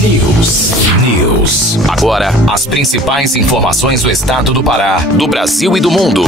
News. News. Agora, as principais informações do estado do Pará, do Brasil e do mundo.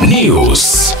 News.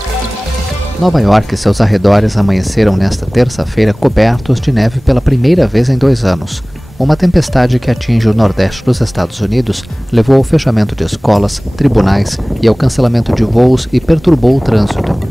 Nova York e seus arredores amanheceram nesta terça-feira cobertos de neve pela primeira vez em dois anos. Uma tempestade que atinge o nordeste dos Estados Unidos levou ao fechamento de escolas, tribunais e ao cancelamento de voos e perturbou o trânsito.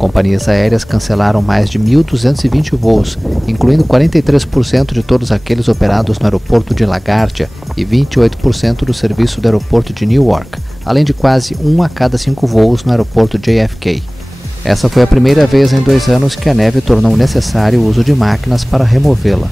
Companhias aéreas cancelaram mais de 1.220 voos, incluindo 43% de todos aqueles operados no aeroporto de LaGuardia e 28% do serviço do aeroporto de Newark, além de quase um a cada cinco voos no aeroporto JFK. Essa foi a primeira vez em dois anos que a neve tornou necessário o uso de máquinas para removê-la.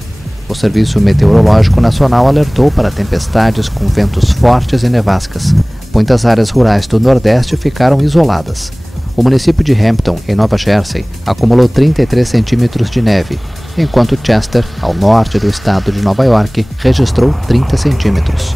O Serviço Meteorológico Nacional alertou para tempestades com ventos fortes e nevascas. Muitas áreas rurais do Nordeste ficaram isoladas. O município de Hampton, em Nova Jersey, acumulou 33 centímetros de neve, enquanto Chester, ao norte do estado de Nova York, registrou 30 centímetros.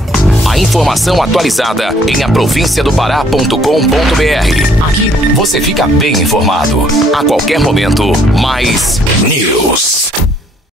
A informação atualizada em aprovinciadopará.com.br. Aqui você fica bem informado. A qualquer momento, mais news.